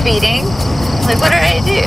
speeding. Like, what did I do?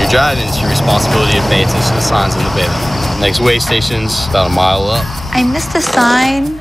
You're driving, it's your responsibility to pay attention to the signs in the pavement. Next way station's about a mile up. I missed a sign,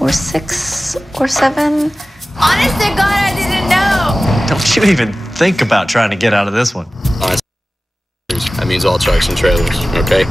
or six or seven. Honest to God, I didn't know. Don't you even think about trying to get out of this one. That means all trucks and trailers, okay?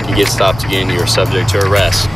If you get stopped again, you're subject to arrest.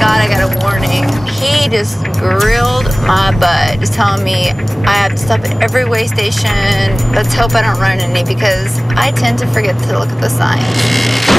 God, I got a warning. He just grilled Uh, my butt, just telling me I have to stop at every way station. Let's hope I don't run any because I tend to forget to look at the signs.